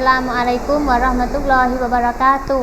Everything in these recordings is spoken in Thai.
อัลามุอะลัยกุมวะเราะห์มะตุลลอฮิวะบะเราะกาตุ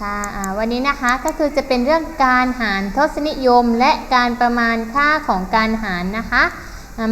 ค่ะวันนี้นะคะก็คือจะเป็นเรื่องการหารทศนิยมและการประมาณค่าของการหารนะคะ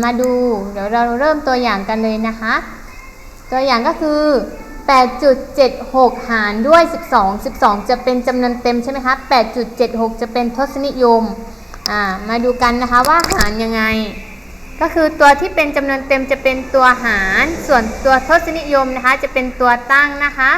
มาดูเดี๋ยวเราเริ่มตัวอย่างกันเลยนะคะ ตัวอย่างก็คือ 8.76 หารด้วย 12 12 จะเป็นจำนวนเต็มใช่ไหมคะ 8.76 จะเป็นทศนิยมมาดูกันนะคะว่าหารยังไง ก็คือตัวที่เป็นจำนวนเต็มจะเป็นตัวหาร ส่วนตัวทศนิยมนะคะ จะเป็นตัวตั้งนะคะ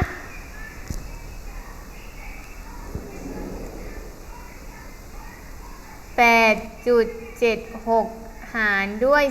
8.76 หารด้วย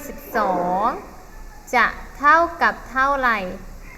12 จะเท่ากับเท่าไหร่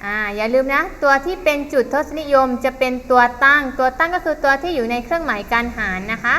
อ่า อย่าลืมนะ ตัวที่เป็นจุดทศนิยมจะเป็นตัวตั้ง ตัวตั้งก็คือตัวที่อยู่ในเครื่องหมายการหารนะคะ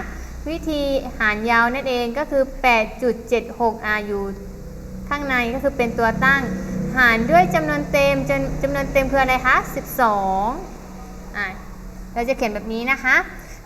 วิธีหารยาวนั่นเองก็คือ 8.76อาอยู่ข้างในก็คือเป็นตัวตั้ง หารด้วยจำนวนเต็มจำจำนวนเต็มคืออะไรคะ 12อ่าเราจะเขียนแบบนี้นะคะ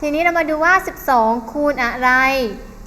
ทีนี้เรามาดูว่า 12 คูณอะไร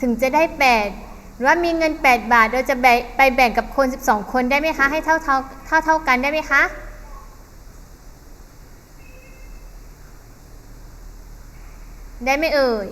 ถึงจะได้ 8 หรือว่ามีเงิน 8 บาทเราจะไปแบ่งกับคน 12 คนได้ไหมคะ ให้เท่าเท่าเท่าเท่ากันได้ไหมคะได้ไหมเอ่ย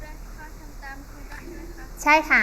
ได้ค่ะทำตามครูได้ ไหมคะใช่ค่ะ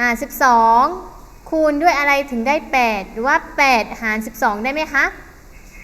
อ่า12คูณด้วยอะไรถึงได้8หรือว่า8หาร12ได้ไหมคะ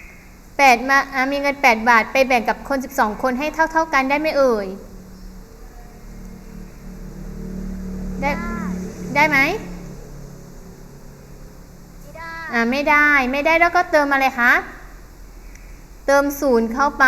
8มาอ่ามีเงิน8บาทไปแบ่งกับคน12คนให้เท่าเท่าๆกันได้ไหมเอ่ย ได้ได้ไหมไม่ได้อ่าไม่ได้ไม่ได้แล้วก็เติมอะไรคะเติมศูนย์เข้าไป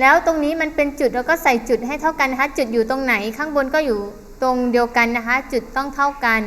แล้วตรงนี้มันเป็นจุดแล้วก็ใส่จุดให้เท่ากันนะคะจุดอยู่ตรงไหนข้างบนก็อยู่ ตรงเดียวกันนะคะ จุดต้องเท่ากัน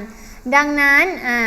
ดังนั้นอ่า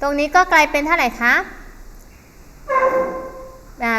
ตรงนี้ก็กลายเป็นเท่าไหร่คะอ่า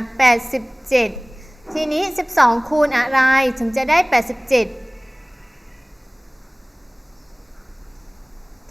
87ทีนี้ 12 คูณอะไรถึงจะได้ 87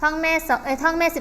ท่องแม่สองเอ้ท่องแม่ 12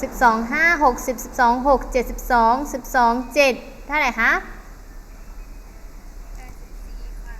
12 5 60 12 6 72 12 7เท่าไหร่คะ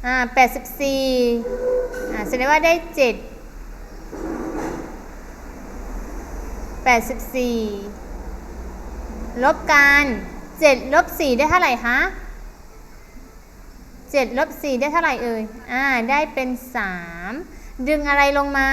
84ค่ะอ่า84อ่าแสดงว่าได้7 84ลบกัน7ลบ4ได้เท่าไหร่คะ7ลบ4ได้เท่าไหร่เอ่ย อ่า ได้เป็น3ดึงอะไรลงมา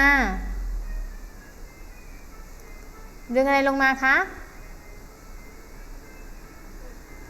ดึงอะไรลงมาคะ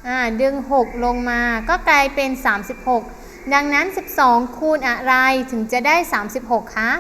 อ่า ดึง6ลงมา ก็กลายเป็น36 ดังนั้น 12 คูณอะไรถึงจะได้ 36 คะ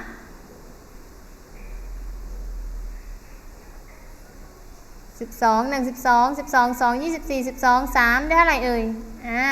12 1 12 12 2 24 12 3 ได้เท่าไหร่เอ่ย อ่า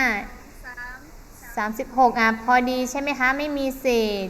สาม36 อะ พอดีใช่ไหมคะ ไม่มีเศษ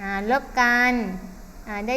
อ่าลบกัน อ่า ได้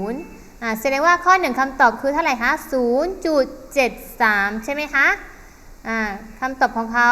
0อ่าแสดงว่าข้อ 1คำตอบคือเท่าไหร่คะ 0.73 ใช่ไหมคะ คำตอบของเขา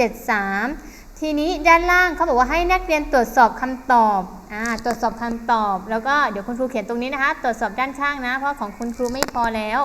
0.73 ทีนี้ด้านล่างเขาบอกว่าให้นักเรียนตรวจสอบคำตอบอตรวจสอบคำตอบ แล้วก็เดี๋ยวคุณครูเขียนตรงนี้นะคะ ตรวจสอบด้านข้างนะ เพราะของคุณครูไม่พอแล้ว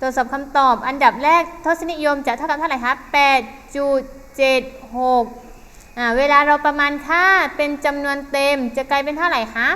ตรวจสอบคำตอบ อันดับแรกทศนิยมจะเท่ากับเท่าไหร่คะ8.76 เวลาเราประมาณค่าเป็นจำนวนเต็มจะกลายเป็นเท่าไหร่คะ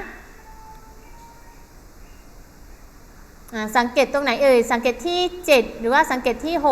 สังเกตตรงไหนเอ่ย สังเกตที่ 7 หรือว่าสังเกตที่ 6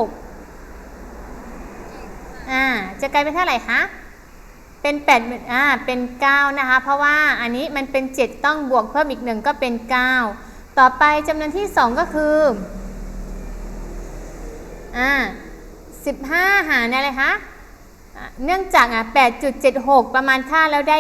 อ่าจะกลายเป็นเท่าไหร่คะเป็น8อ่าเป็น 9 นะคะ เพราะว่าอันนี้มันเป็น 7 ต้องบวกเพิ่มอีกหนึ่งก็เป็น 9 ต่อไปจำนวนที่ 2 ก็คืออ่า15 หารอะไรคะเนื่องจากอะ8.76 ประมาณค่าแล้วได้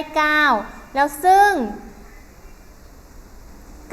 9 แล้วซึ่ง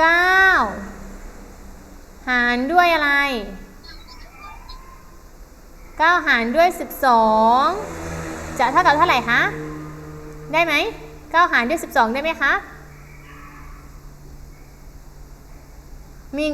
9 หารด้วยอะไร 9 หารด้วย 12 จะเท่ากับเท่าไหร่คะ ได้ไหม9หารด้วย 12 ได้ไหมคะ มี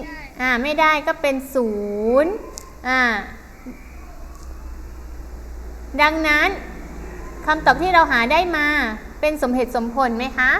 อ่าไม่ได้ก็เป็น 0 อ่า ดังนั้นคำตอบที่เราหาได้มาเป็นสมเหตุสมผลไหมคะ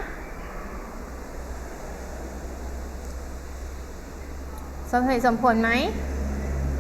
สมเหตุสมผลไหม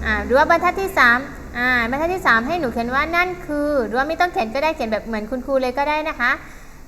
อ่าหรือว่าบรรทัดที่ 3 อ่าบรรทัดที่ 3 ให้หนูเขียนว่านั่นคือหรือว่าไม่ต้องเขียนก็ได้เขียนแบบเหมือนคุณครูเลยก็ได้นะคะ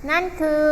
นั่นคือ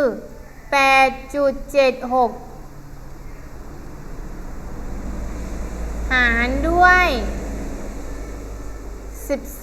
8.76 หารด้วย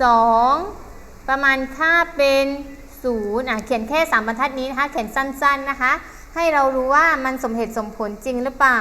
12 ประมาณค่าเป็น0อะเขียนแค่ 3 บรรทัดนี้นะคะ เขียนสั้นๆนะคะ ให้เรารู้ว่ามันสมเหตุสมผลจริงหรือเปล่า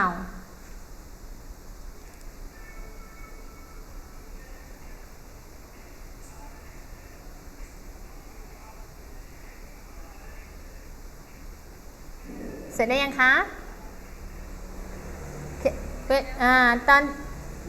ร็จได้ยังคะเขียนเปิดอ่าตอน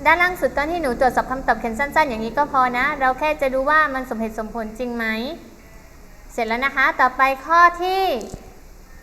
ด้านล่างสุดตอนที่หนูตรวจสอบคำตอบเขียนสั้น ๆ อย่างนี้ก็พอนะ เราแค่จะดูว่ามันสมเหตุสมผลจริงไหม เสร็จแล้วนะคะ ต่อไปข้อที่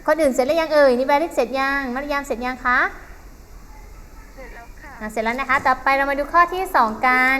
คนอื่นเสร็จแล้วยังเอ่ยนี่แบริกเสร็จยังมัธยามเสร็จยังคะเสร็จแล้วค่ะอะเสร็จแล้วนะคะ ต่อไปเรามาดูข้อที่ 2 กัน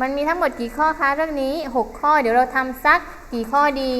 มันมีทั้งหมดกี่ข้อคะเรื่องนี้ 6 ข้อเดี๋ยวเราทำสักกี่ข้อดี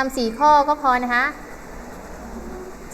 ทำสี่ข้อก็พอนะคะ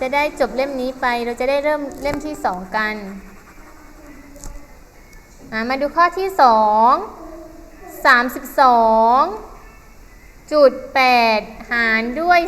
จะได้จบเล่มนี้ไป เราจะได้เริ่มเล่มที่2กันมาดูข้อที่2 32จุด8หารด้วย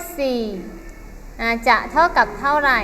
4อ่จะเท่ากับเท่าไหร่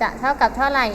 จะเท่ากับเท่าไหร่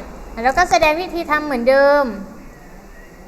แล้วก็แสดงวิธีทำเหมือนเดิม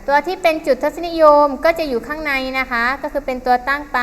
ตัวที่เป็นจุดทศนิยมก็จะอยู่ข้างในนะคะ ก็คือเป็นตัวตั้งไป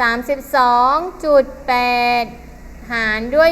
32.8 หารด้วย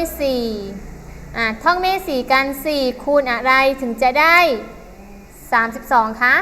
4อะท่องเมฆ4กัน 4 คูณอะไรถึงจะได้ 32 คะ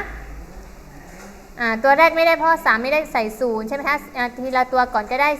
อ่าตัวแรกไม่ได้เพราะ 3 ไม่ได้ใส่ศูนย์ใช่ไหมคะอ่าทีละตัวก่อนก็ได้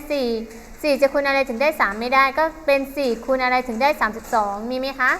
4 4 จะคูณอะไรถึงได้ 3 ไม่ได้ ก็เป็น 4 คูณอะไรถึงได้ 32 มีไหมคะ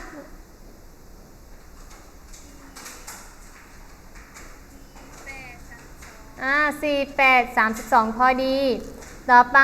48 32 พอดี ต่อไป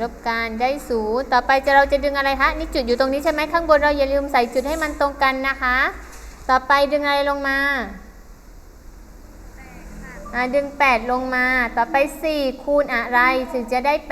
ลบการได้สูนต่อไปจะเราจะดึงอะไรคะนี่จุดอยู่ตรงนี้ใช่ไหมข้างบนเราอย่าลืมใส่จุดให้มันตรงกันนะคะ ต่อไปดึงอะไรลงมาดึง 8 ลงมา ต่อไป 4 คูณอะไรถึงจะได้ 8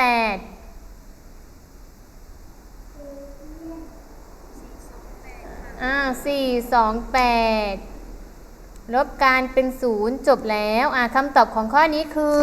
อ่าสี่สองแปด ลบการเป็น0จบแล้วอ่าคำตอบของข้อนี้คือ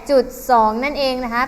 8.2 นั่นเองนะคะ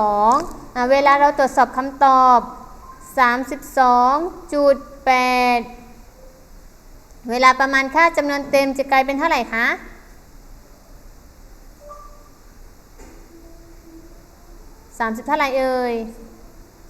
8.2อ่าเวลาเราตรวจสอบคำตอบ 32.8 เวลาประมาณค่าจำนวนเต็มจะกลายเป็นเท่าไหร่คะ30 เท่าไหร่เอ่ย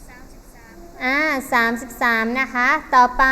สามสิบสามอ่า33 นะคะ ต่อไป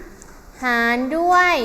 33 หารด้วย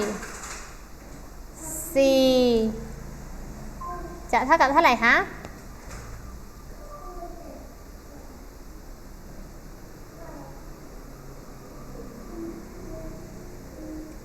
4 จะเท่ากับเท่าไหร่คะ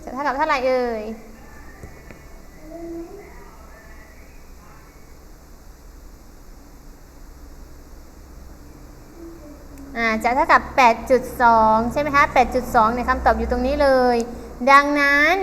จะเท่ากับเท่าไหร่เอ่ยอ่าจะเท่ากับ 8.2 ใช่ไหมคะ 8.2 ในคำตอบอยู่ตรงนี้เลย ดังนั้น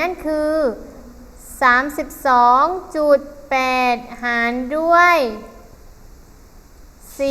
นั่นคือ 32.8 หารด้วย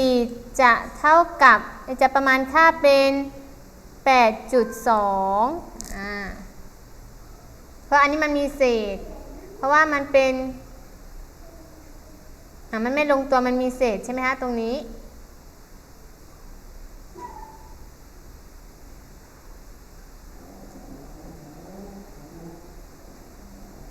4 จะเท่ากับจะประมาณค่าเป็น 8.2อ่าเพราะอันนี้มันมีเศษ เพราะว่ามันเป็นอ่ามันไม่ลงตัวมันมีเศษใช่ไหมคะตรงนี้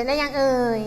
ร็จแล้วยังเอ่ย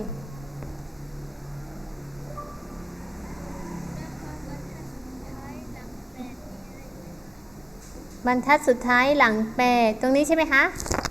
แล้วก็บรรทัดสุดท้ายหลังแปะไรไหมคะบรรทัดสุดท้ายหลังแปดตรงนี้ใช่ไหมคะ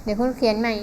เดี๋ยวคุณเขียนใหม่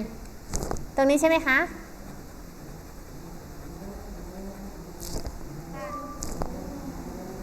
ตรงนี้ใช่ไหมคะ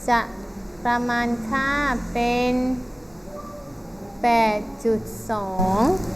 จะประมาณค่าเป็น 8.2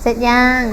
เสร็จยัง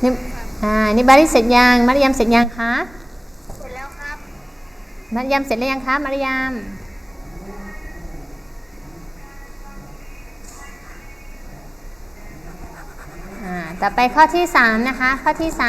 你。 อ่านี่บาริเสร็จยังมารยามเสร็จยังคะเสร็จแล้วครับมารยามเสร็จแล้วยังคะมารยามอ่าต่อไปข้อที่ 3 นะคะ ข้อที่3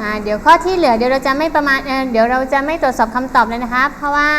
อ่าเดี๋ยวข้อที่เหลือเดี๋ยวเราจะไม่ประมาณเเดี๋ยวเราจะไม่ตรวจสอบคำตอบเลยนะคะ เพราะว่า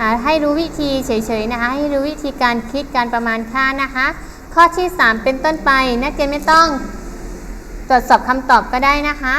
อ่าให้รู้วิธีเฉยๆนะคะ ให้รู้วิธีการคิดการประมาณค่านะคะ ข้อที่ 3 เป็นต้นไป นักเรียนไม่ต้องตรวจสอบคำตอบก็ได้นะคะ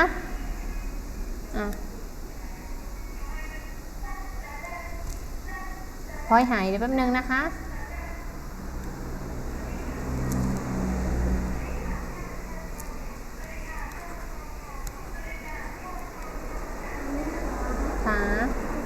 พอยหายเดี๋ยวแป๊บนึงนะคะ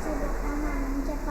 จะบอกว่ามันจะไป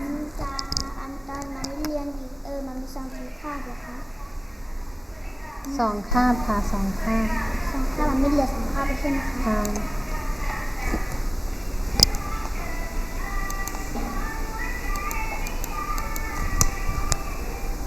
มันจะอันตอนมันเรียนอีกเออมันมีสองทีค่าเหรอคะ สองคาบค่ะสองคาบสองค่ามันไม่เรียนสองค่าไปใช่ไหมคะ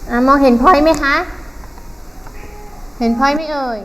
อะมองเห็นพอยไหมคะ เห็นพอยไหมเอ่ย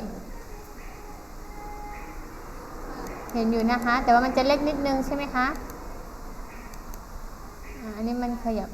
เห็นอยู่นะคะ แต่ว่ามันจะเล็กนิดนึงใช่ไหมคะอะอันนี้มันขยับ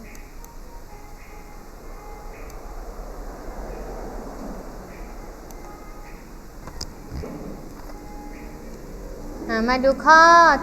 มาดูข้อ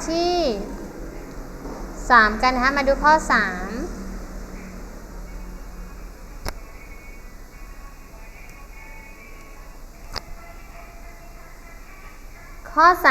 ที่ 3 กันนะคะมาดูข้อ 3ข้อ 3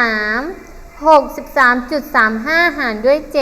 63.35 หารด้วย 7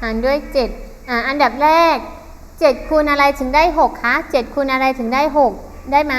หารด้วย 7 อ่าอันดับแรก 7 คูณอะไรถึงได้ 6 คะ 7 คูณอะไรถึงได้ 6 ได้ไหม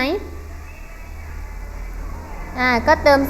อ่าก็เติม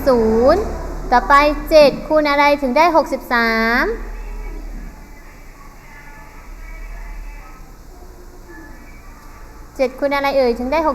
0 ต่อไป 7 คูณอะไรถึงได้ 63 7คูณอะไรเอ่ยถึงได้63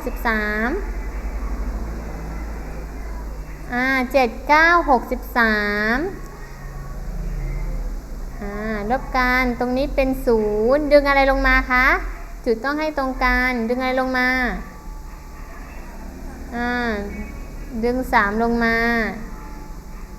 อ่า7 9 63 อ่รบการตรงนี้เป็นศูนย์ดึงอะไรลงมาคะ จุดต้องให้ตรงกันดึงอะไรลงมาาดึงสามลงมา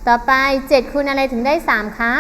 ต่อไปเจ็ดคูณอะไรถึงได้สามคะ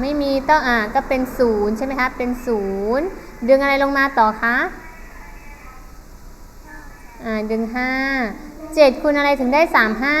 ไม่มีต้องอ่าก็เป็นศูนย์ใช่ไหมคะ เป็นศูนย์ดึงอะไรลงมาต่อคะ อ่า ดึงห้าเจ็ดคูณอะไรถึงได้สามห้า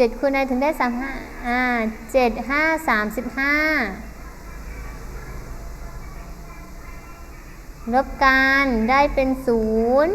จ็ดคูณอะไรถึงได้ 35อ่าเจ็ดห้าสามสิบห้าลบกันได้เป็นศูนย์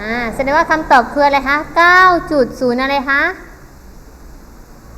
อ่า แสดงว่าคำตอบคืออะไรคะเก้าจุดศูนย์อะไรคะ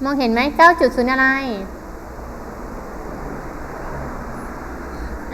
มองเห็นไหมเก้าจุดศูนย์อะไร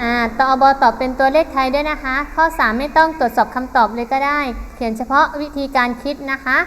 อ่าตอบอตอบเป็นตัวเลขไทยด้วยนะคะ ข้อ 3 ไม่ต้องตรวจสอบคำตอบเลยก็ได้ เขียนเฉพาะวิธีการคิดนะคะ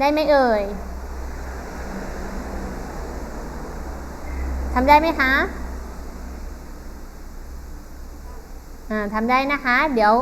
ได้ไหมเอ่ยทำได้ไหมคะอ่าทำได้นะคะ เดี๋ยว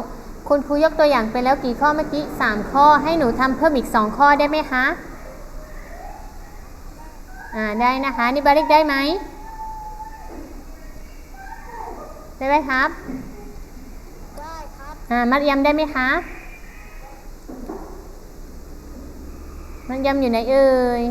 คุณครูยกตัวอย่างไปแล้วกี่ข้อเมื่อกี้3ข้อให้หนูทำเพิ่มอีก 2 ข้อได้ไหมคะอ่าได้นะคะ นี่บาริกได้ไหมได้ไหมครับ ได้ครับอ่ามัดยำได้ไหมคะ มันงยำอยู่ไหนเอ่ย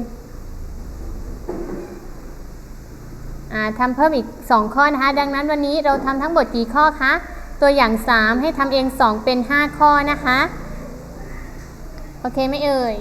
ทำเพิ่มอีก 2 ข้อนะคะ ดังนั้นวันนี้เราทำทั้งหมดกี่ข้อคะ ตัวอย่าง 3 ให้ทำเอง 2 เป็น 5 ข้อนะคะ โอเคไม่เอ่ย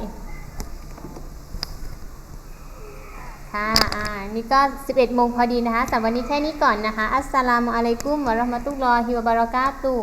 ค่ะ อ่า นี่ก็ 11 โมงพอดีนะคะสำหรับวันนี้แค่นี้ก่อนนะคะ อัสสลามุอะลัยกุมวะรอมะตุลอฮิวะบารากาตุ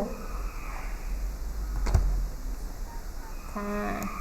ค่ะ